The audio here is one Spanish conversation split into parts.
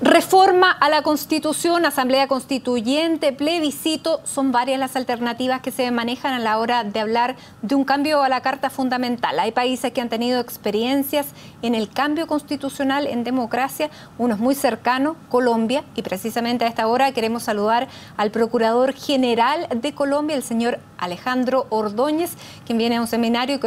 Reforma a la Constitución, Asamblea Constituyente, plebiscito, son varias las alternativas que se manejan a la hora de hablar de un cambio a la Carta Fundamental. Hay países que han tenido experiencias en el cambio constitucional en democracia, unos muy cercanos, Colombia, y precisamente a esta hora queremos saludar al Procurador General de Colombia, el señor Alejandro Ordóñez, quien viene a un seminario que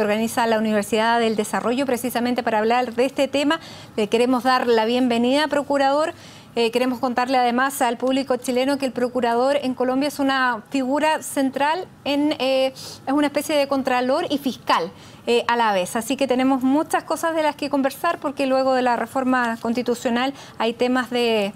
organiza la Universidad del Desarrollo precisamente para hablar de este tema. Le queremos dar la bienvenida, Procurador. Eh, queremos contarle además al público chileno que el procurador en Colombia es una figura central, en, eh, es una especie de contralor y fiscal eh, a la vez. Así que tenemos muchas cosas de las que conversar porque luego de la reforma constitucional hay temas de,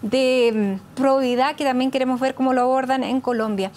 de mm, probidad que también queremos ver cómo lo abordan en Colombia.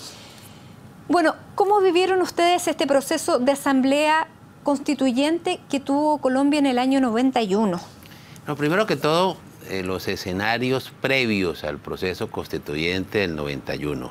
Bueno, ¿cómo vivieron ustedes este proceso de asamblea constituyente que tuvo Colombia en el año 91? No, primero que todo, eh, los escenarios previos al proceso constituyente del 91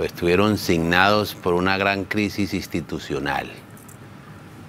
estuvieron signados por una gran crisis institucional,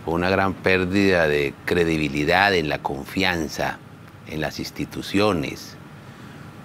por una gran pérdida de credibilidad en la confianza en las instituciones,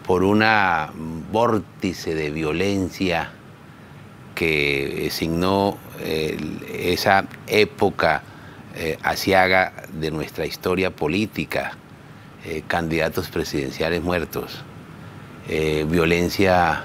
por una vórtice de violencia que signó esa época eh, asiaga de nuestra historia política eh, candidatos presidenciales muertos, eh, violencia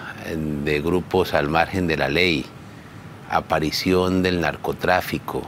de grupos al margen de la ley, aparición del narcotráfico,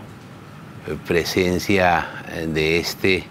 eh, presencia de este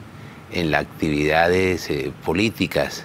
en las actividades políticas.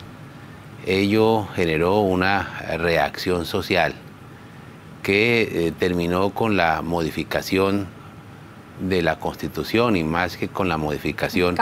Ello generó una reacción social que terminó con la modificación de la Constitución y más que con la modificación,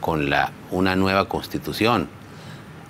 con la, una nueva Constitución.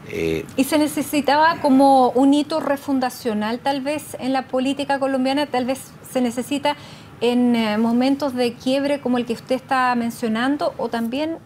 Eh, ¿Y se necesitaba como un hito refundacional tal vez en la política colombiana? Tal vez se necesita en eh, momentos de quiebre como el que usted está mencionando o también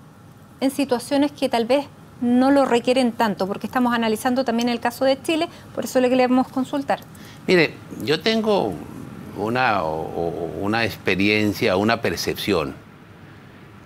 en situaciones que tal vez no lo requieren tanto, porque estamos analizando también el caso de Chile, por eso le queremos consultar. Mire, yo tengo una, una experiencia, una percepción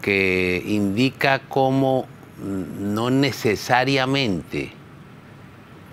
que indica cómo no necesariamente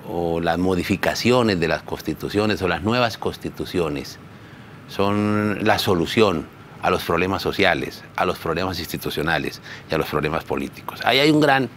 o las modificaciones de las constituciones o las nuevas constituciones son la solución a los problemas sociales, a los problemas institucionales y a los problemas políticos. Ahí hay un gran,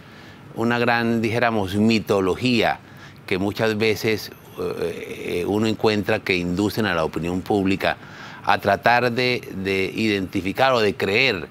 una gran, dijéramos, mitología que muchas veces eh, uno encuentra que inducen a la opinión pública a tratar de, identificar o de creer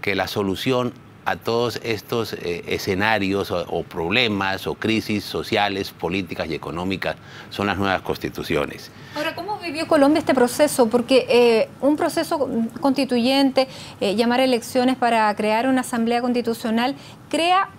que la solución a todos estos eh, escenarios o, problemas o crisis sociales, políticas y económicas son las nuevas constituciones. Ahora, ¿cómo vivió Colombia este proceso? Porque eh, un proceso constituyente, llamar elecciones para crear una asamblea constitucional, crea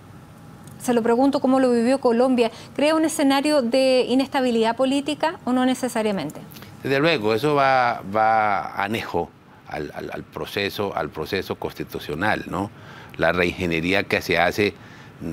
se lo pregunto cómo lo vivió Colombia, ¿crea un escenario de inestabilidad política o no necesariamente? Desde luego, eso va, va anejo al, proceso, al proceso constitucional, ¿no? La reingeniería que se hace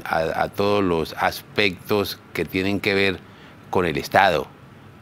a, todos los aspectos que tienen que ver con el Estado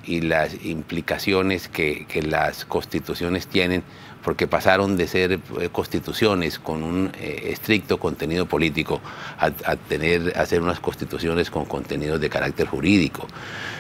y las implicaciones que, que las constituciones tienen porque pasaron de ser eh, constituciones con un eh, estricto contenido político a, tener, a unas constituciones con contenidos de carácter jurídico.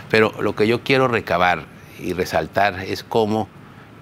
Pero lo que yo quiero recabar y resaltar es cómo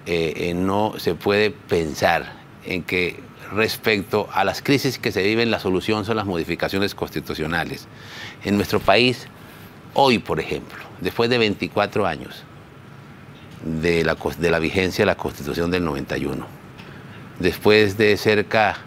eh, no se puede pensar en que respecto a las crisis que se viven, la solución son las modificaciones constitucionales. En nuestro país, hoy, por ejemplo, después de 24 años, de la, de la vigencia de la Constitución del 91. Después de cerca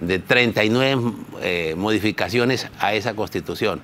de 39 eh, modificaciones a esa Constitución,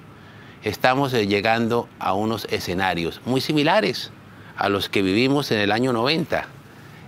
estamos eh, llegando a unos escenarios muy similares a los que vivimos en el año 90,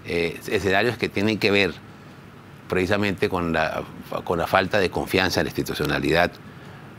eh, escenarios que tienen que ver precisamente con la, con la falta de confianza en la institucionalidad,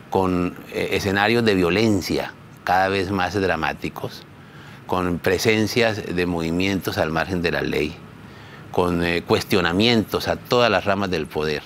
con escenarios de violencia cada vez más dramáticos, con presencias de movimientos al margen de la ley, con eh, cuestionamientos a todas las ramas del poder.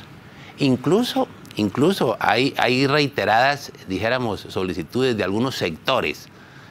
Incluso, incluso hay, hay reiteradas, dijéramos, solicitudes de algunos sectores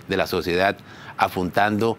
de la sociedad apuntando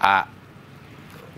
a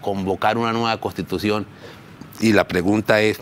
convocar una nueva constitución y la pregunta es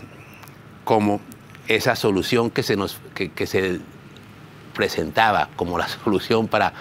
cómo esa solución que se, nos, que se presentaba como la solución para,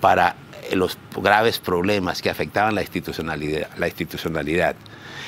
para los graves problemas que afectaban la institucionalidad, la institucionalidad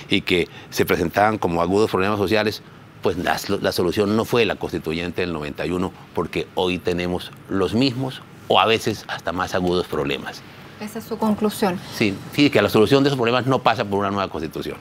y que se presentaban como agudos problemas sociales, pues la, la, solución no fue la constituyente del 91, porque hoy tenemos los mismos o a veces hasta más agudos problemas. Esa es su conclusión. Sí, sí, que la solución de esos problemas no pasa por una nueva constitución.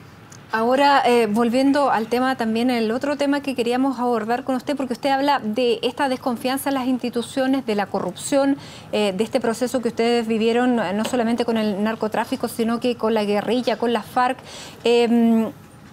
Ahora, eh, volviendo al tema también, el otro tema que queríamos abordar con usted, porque usted habla de esta desconfianza en las instituciones, de la corrupción, eh, de este proceso que ustedes vivieron eh, no solamente con el narcotráfico, sino que con la guerrilla, con la FARC. Em,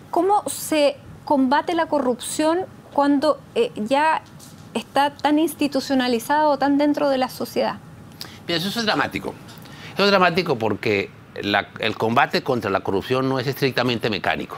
¿Cómo se combate la corrupción cuando ya está tan institucionalizado, tan dentro de la sociedad? Bien, eso es dramático. Eso es dramático porque el combate contra la corrupción no es estrictamente mecánico.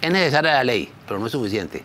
Es necesaria la ley, pero no es suficiente.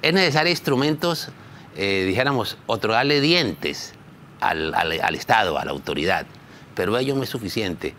Es necesario instrumentos, eh, dijéramos, otorgarle dientes al, Estado, a la autoridad, pero ello no es suficiente,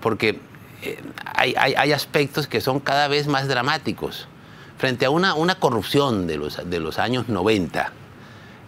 porque eh, hay, aspectos que son cada vez más dramáticos. Frente a una, una corrupción de los, de los años 90,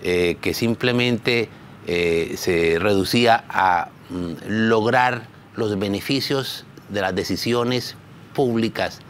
eh, que simplemente se reducía a mm, lograr los beneficios de las decisiones públicas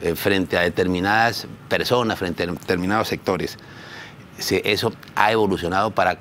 eh, frente a determinadas personas, frente a determinados sectores. eso ha evolucionado para,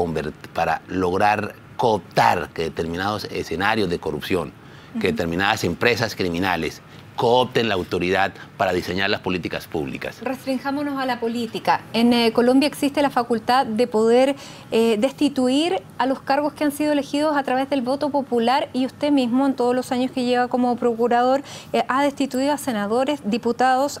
para lograr cooptar que determinados escenarios de corrupción, que determinadas empresas criminales coopten la autoridad para diseñar las políticas públicas. Restringámonos a la política. En eh, Colombia existe la facultad de poder eh, destituir a los cargos que han sido elegidos a través del voto popular y usted mismo en todos los años que lleva como procurador eh, ha destituido a senadores, diputados,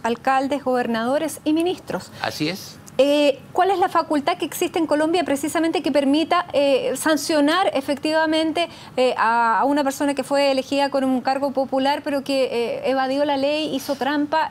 alcaldes, gobernadores y ministros. Así es. Eh, ¿Cuál es la facultad que existe en Colombia precisamente que permita eh, sancionar efectivamente eh, a, una persona que fue elegida con un cargo popular pero que evadió la ley, hizo trampa,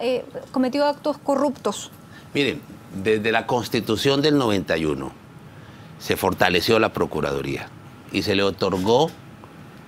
cometió actos corruptos? Miren, desde la constitución del 91 se fortaleció la Procuraduría y se le otorgó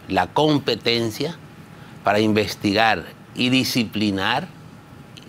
la competencia para investigar y disciplinar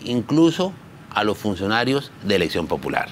incluso a los funcionarios de elección popular.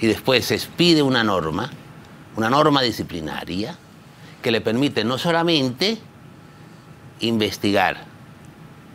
Y después se expide una norma, una norma disciplinaria, que le permite no solamente investigar,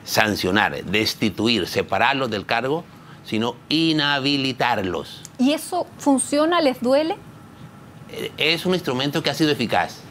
sancionar, destituir, separarlos del cargo, sino inhabilitarlos. ¿Y eso funciona? ¿Les duele? Eh, es un instrumento que ha sido eficaz.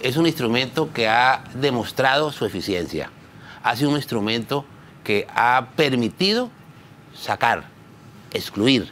Es un instrumento que ha demostrado su eficiencia. Ha sido un instrumento que ha permitido sacar, excluir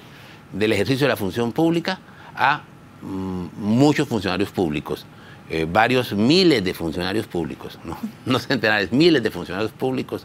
del ejercicio de la función pública a mm, muchos funcionarios públicos, eh, varios miles de funcionarios públicos, no, no centenares, miles de funcionarios públicos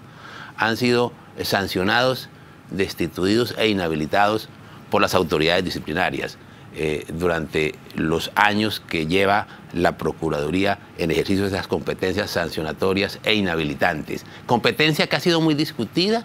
han sido sancionados, destituidos e inhabilitados por las autoridades disciplinarias eh, durante los años que lleva la Procuraduría en ejercicio de esas competencias sancionatorias e inhabilitantes. Competencia que ha sido muy discutida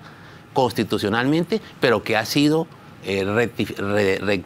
constitucionalmente, pero que ha sido eh,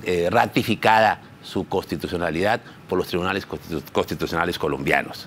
eh, ratificada su constitucionalidad por los tribunales constitucionales colombianos.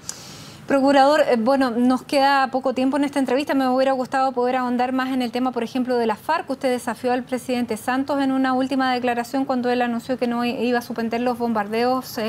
Procurador, eh, bueno, nos queda poco tiempo en esta entrevista. Me hubiera gustado poder ahondar más en el tema, por ejemplo, de la FARC. Usted desafió al presidente Santos en una última declaración cuando él anunció que no iba a suspender los bombardeos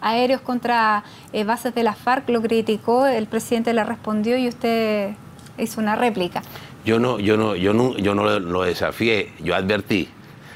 aéreos contra bases de la FARC. Lo criticó, el presidente le respondió y usted hizo una réplica. Yo no, yo no, yo no, yo no lo desafié, yo advertí.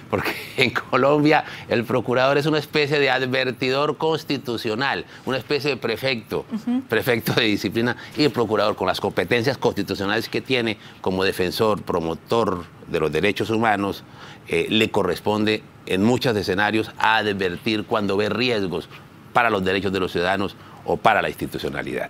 Porque en Colombia el procurador es una especie de advertidor constitucional, una especie de prefecto, prefecto de disciplina y el procurador con las competencias constitucionales que tiene como defensor, promotor de los derechos humanos, eh, le corresponde en muchos escenarios advertir cuando ve riesgos para los derechos de los ciudadanos o para la institucionalidad.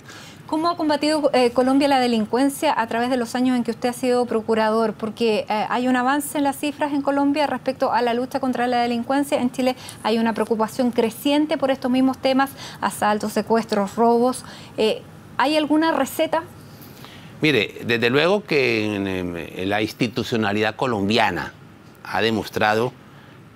¿Cómo ha combatido eh, Colombia la delincuencia a través de los años en que usted ha sido procurador? Porque eh, hay un avance en las cifras en Colombia respecto a la lucha contra la delincuencia. En Chile hay una preocupación creciente por estos mismos temas, asaltos, secuestros, robos. Eh, ¿Hay alguna receta? Mire, desde luego que la institucionalidad colombiana ha demostrado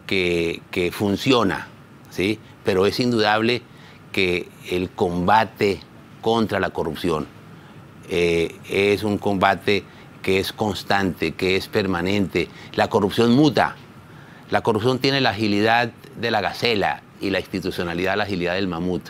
que, que funciona, ¿sí? pero es indudable que el combate contra la corrupción. Eh, es un combate que es constante, que es permanente. La corrupción muta. La corrupción tiene la agilidad de la gacela y la institucionalidad la agilidad del mamut.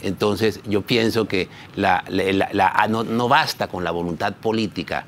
Entonces yo pienso que ah, no, basta con la voluntad política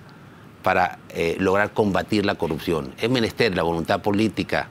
para eh, lograr combatir la corrupción. Es menester la voluntad política,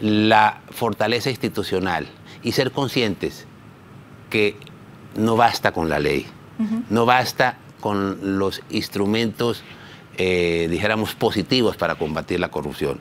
la fortaleza institucional y ser conscientes que no basta con la ley, no basta con los instrumentos, eh, dijéramos, positivos para combatir la corrupción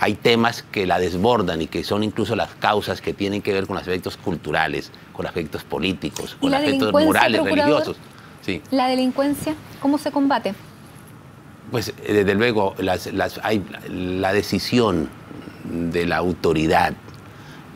hay temas que la desbordan y que son incluso las causas que tienen que ver con aspectos culturales, con aspectos políticos, con aspectos morales, religiosos. Sí. ¿La delincuencia cómo se combate? Pues eh, desde luego hay la decisión de la autoridad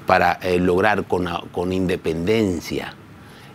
para eh, lograr con, independencia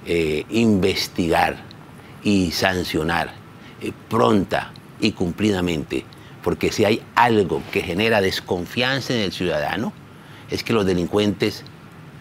eh, investigar y sancionar pronta y cumplidamente porque si hay algo que genera desconfianza en el ciudadano, es que los delincuentes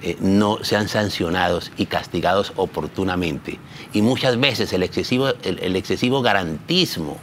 eh, no sean sancionados y castigados oportunamente. Y muchas veces el excesivo, el, excesivo garantismo,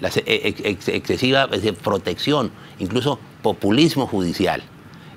la eh, excesiva protección, incluso populismo judicial,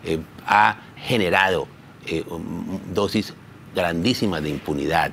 eh, ha generado dosis grandísimas de impunidad.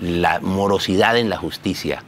La morosidad en la justicia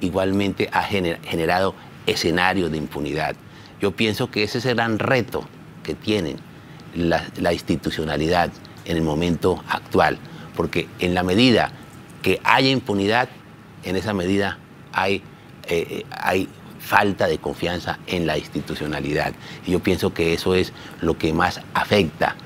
igualmente ha generado escenario de impunidad. Yo pienso que ese es el gran reto que tiene la, institucionalidad en el momento actual, porque en la medida que haya impunidad, en esa medida hay, eh, eh, hay falta de confianza en la institucionalidad. Y yo pienso que eso es lo que más afecta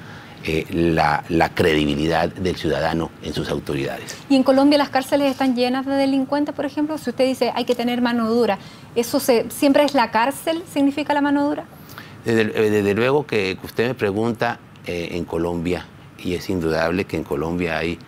eh, la, credibilidad del ciudadano en sus autoridades. ¿Y en Colombia las cárceles están llenas de delincuentes, por ejemplo? Si usted dice hay que tener mano dura, ¿eso siempre es la cárcel, significa la mano dura? Desde, eh, luego que usted me pregunta eh, en Colombia, y es indudable que en Colombia hay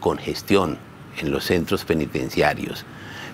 congestión en los centros penitenciarios,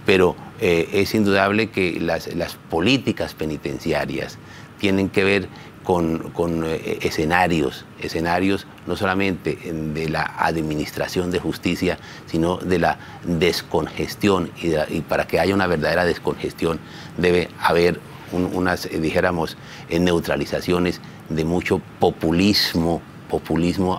pero es indudable que las, las políticas penitenciarias tienen que ver con, eh, escenarios, escenarios no solamente de la administración de justicia, sino de la descongestión. Y, para que haya una verdadera descongestión debe haber unas, eh, dijéramos, eh, neutralizaciones de mucho populismo, populismo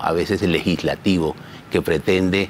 a veces legislativo, que pretende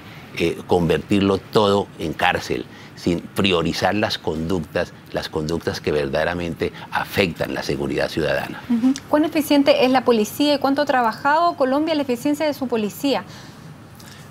convertirlo todo en cárcel sin priorizar las conductas, las conductas que verdaderamente afectan la seguridad ciudadana. ¿Cuán eficiente es la policía y cuánto ha trabajado Colombia en la eficiencia de su policía?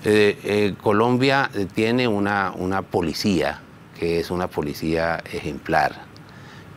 Eh, eh, Colombia tiene una, una policía que es una policía ejemplar,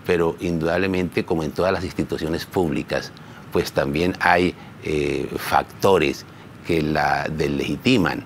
pero indudablemente, como en todas las instituciones públicas, pues también hay eh, factores que la deslegitiman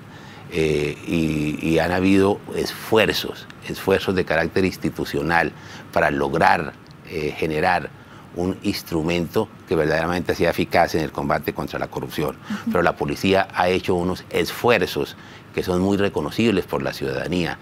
eh, y, han habido esfuerzos, esfuerzos de carácter institucional para lograr eh, generar un instrumento que verdaderamente sea eficaz en el combate contra la corrupción. Pero la policía ha hecho unos esfuerzos que son muy reconocibles por la ciudadanía,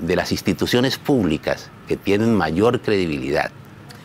de las instituciones públicas que tienen mayor credibilidad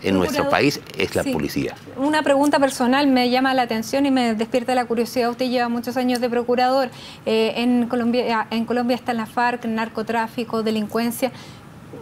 en nuestro país es la policía. Una pregunta personal me llama la atención y me despierta la curiosidad. Usted lleva muchos años de procurador. Eh, en, Colombia, en Colombia está la FARC, narcotráfico, delincuencia.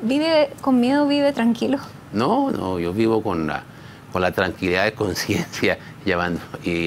¿Vive con miedo, vive tranquilo? No, no, yo vivo con la, con la tranquilidad de conciencia y,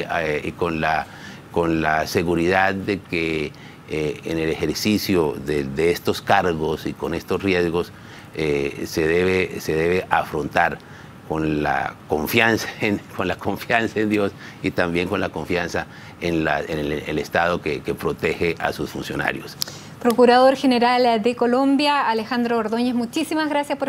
eh, y, con, la, con la seguridad de que eh, en el ejercicio de, estos cargos y con estos riesgos se, debe, se debe afrontar con la confianza en, con la confianza en Dios y también con la confianza en, el, Estado que, que, protege a sus funcionarios. Procurador General de Colombia, Alejandro Ordóñez, muchísimas gracias por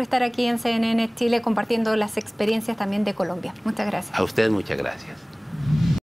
estar aquí en CNN Chile compartiendo las experiencias también de Colombia. Muchas gracias. A usted muchas gracias.